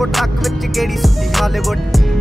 ਵਾਂਗੂ ਟੱਕ ਵਿੱਚ ਕਿਹੜੀ ਸੁੱਤੀ ਹਾਲੀਵੁੱਡ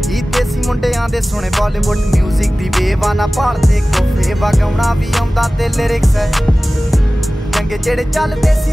ਇਹ ਦੇਸੀ ਮੁੰਡਿਆਂ ਦੇ ਸੁਣੇ ਬਾਲੀਵੁੱਡ 뮤직 ਦੀ ਵੇਵਾ ਨਾ ਭਾਲਦੇ ਕੋਫੇ ਵਗਾਉਣਾ ਵੀ ਆਉਂਦਾ ਤੇ ਲਿਰਿਕਸ ਹੈ। ਚੰਗੇ ਜਿਹੜੇ ਚੱਲਦੇ ਸੀ,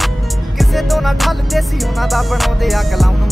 ਕਿਸੇ ਤੋਂ ਨਾ ਠੱਲਦੇ ਸੀ, ਉਹਨਾਂ ਦਾ ਬਣਾਉਂਦੇ ਆ ਕਲਾਉਣ